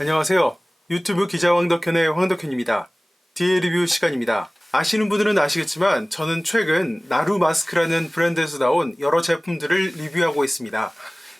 안녕하세요. 유튜브 기자 황덕현의 황덕현입니다. 뒤에 리뷰 시간입니다. 아시는 분들은 아시겠지만 저는 최근 나루 마스크라는 브랜드에서 나온 여러 제품들을 리뷰하고 있습니다.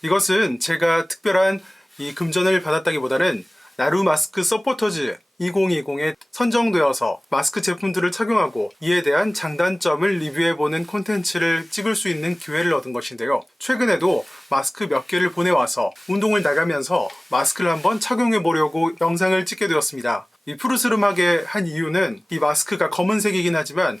이것은 제가 특별한 이 금전을 받았다기보다는 나루 마스크 서포터즈 2020에 선정되어서 마스크 제품들을 착용하고 이에 대한 장단점을 리뷰해보는 콘텐츠를 찍을 수 있는 기회를 얻은 것인데요. 최근에도 마스크 몇 개를 보내와서 운동을 나가면서 마스크를 한번 착용해보려고 영상을 찍게 되었습니다. 이 푸르스름하게 한 이유는 이 마스크가 검은색이긴 하지만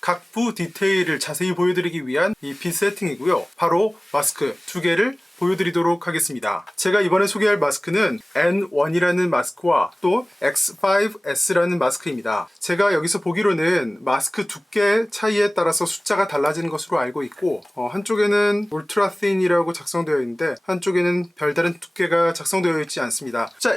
각 부 디테일을 자세히 보여드리기 위한 이 빛 세팅이고요. 바로 마스크 두 개를 보여드리도록 하겠습니다. 제가 이번에 소개할 마스크는 N1이라는 마스크와 또 X5S라는 마스크입니다. 제가 여기서 보기로는 마스크 두께 차이에 따라서 숫자가 달라지는 것으로 알고 있고 어, 한쪽에는 울트라 틴이라고 작성되어 있는데 한쪽에는 별다른 두께가 작성되어 있지 않습니다. 숫자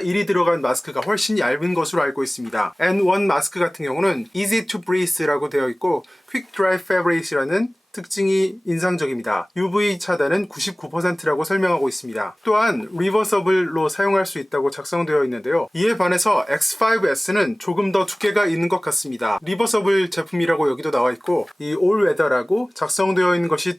1이 들어간 마스크가 훨씬 얇은 것으로 알고 있습니다. N1 마스크 같은 경우는 Easy to Breathe라고 되어 있고 Quick Dry Fabric이라는 특징이 인상적입니다. UV 차단은 99%라고 설명하고 있습니다. 또한 리버서블로 사용할 수 있다고 작성되어 있는데요. 이에 반해서 X5S는 조금 더 두께가 있는 것 같습니다. 리버서블 제품이라고 여기도 나와 있고 이 올웨더라고 작성되어 있는 것이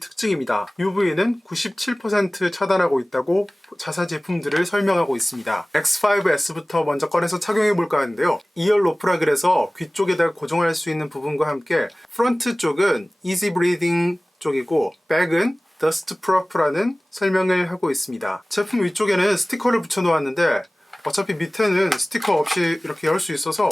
특징입니다. UV는 97% 차단하고 있다고 자사 제품들을 설명하고 있습니다. X5S부터 먼저 꺼내서 착용해 볼까 하는데요. 2열 로프라 그래서 귀 쪽에다 고정할 수 있는 부분과 함께 프론트 쪽은 Easy Breathing 쪽이고 백은 Dust Proof라는 설명을 하고 있습니다. 제품 위쪽에는 스티커를 붙여 놓았는데 어차피 밑에는 스티커 없이 이렇게 열 수 있어서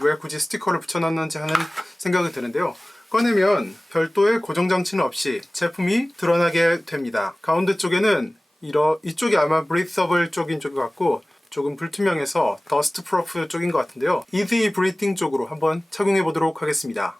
왜 굳이 스티커를 붙여놨는지 하는 생각이 드는데요. 꺼내면 별도의 고정 장치는 없이 제품이 드러나게 됩니다. 가운데 쪽에는 이러 이쪽이 아마 브리서블 쪽인 쪽 같고 조금 불투명해서 더스트 프로프 쪽인 것 같은데요. 이지 브리팅 쪽으로 한번 착용해 보도록 하겠습니다.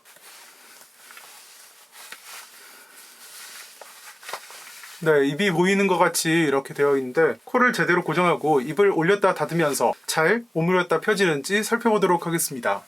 네, 입이 보이는 것 같이 이렇게 되어 있는데 코를 제대로 고정하고 입을 올렸다 닫으면서 잘 오므렸다 펴지는지 살펴보도록 하겠습니다.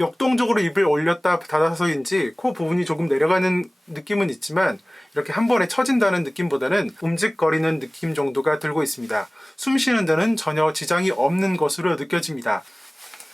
역동적으로 입을 올렸다 닫아서인지 코 부분이 조금 내려가는 느낌은 있지만 이렇게 한 번에 처진다는 느낌보다는 움직거리는 느낌 정도가 들고 있습니다. 숨 쉬는 데는 전혀 지장이 없는 것으로 느껴집니다.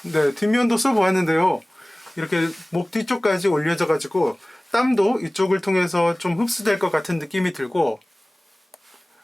네, 뒷면도 써보았는데요. 이렇게 목 뒤쪽까지 올려져 가지고 땀도 이쪽을 통해서 좀 흡수될 것 같은 느낌이 들고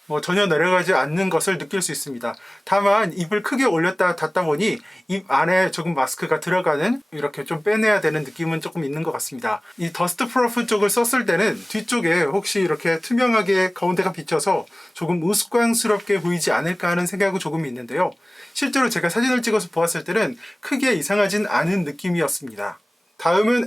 뭐 전혀 내려가지 않는 것을 느낄 수 있습니다. 다만 입을 크게 올렸다 닫다 보니 입 안에 조금 마스크가 들어가는 이렇게 좀 빼내야 되는 느낌은 조금 있는 것 같습니다. 이 더스트 프로프 쪽을 썼을 때는 뒤쪽에 혹시 이렇게 투명하게 가운데가 비쳐서 조금 우스꽝스럽게 보이지 않을까 하는 생각이 조금 있는데요. 실제로 제가 사진을 찍어서 보았을 때는 크게 이상하진 않은 느낌이었습니다. 다음은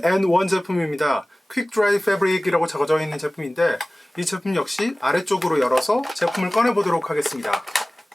N1 제품입니다. 퀵 드라이 패브릭이라고 적어져 있는 제품인데 이 제품 역시 아래쪽으로 열어서 제품을 꺼내 보도록 하겠습니다.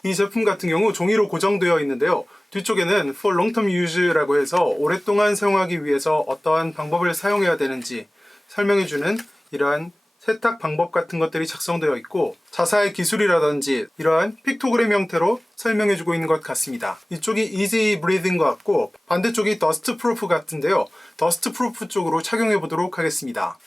이 제품 같은 경우 종이로 고정되어 있는데요. 뒤쪽에는 for long term use라고 해서 오랫동안 사용하기 위해서 어떠한 방법을 사용해야 되는지 설명해주는 이러한 세탁 방법 같은 것들이 작성되어 있고 자사의 기술이라든지 이러한 픽토그램 형태로 설명해주고 있는 것 같습니다. 이쪽이 easy breathing 것 같고 반대쪽이 dust proof 같은데요. dust proof 쪽으로 착용해 보도록 하겠습니다.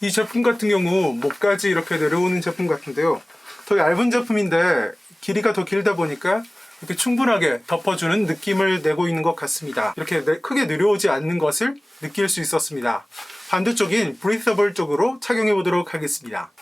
이 제품 같은 경우 목까지 이렇게 내려오는 제품 같은데요. 더 얇은 제품인데 길이가 더 길다 보니까 이렇게 충분하게 덮어주는 느낌을 내고 있는 것 같습니다. 이렇게 내- 크게 내려오지 않는 것을 느낄 수 있었습니다. 반대쪽인 브리서블 쪽으로 착용해 보도록 하겠습니다.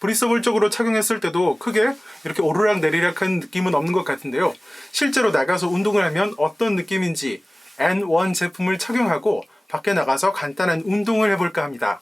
브리서블 쪽으로 착용했을 때도 크게 이렇게 오르락 내리락한 느낌은 없는 것 같은데요. 실제로 나가서 운동을 하면 어떤 느낌인지 N1 제품을 착용하고 밖에 나가서 간단한 운동을 해볼까 합니다.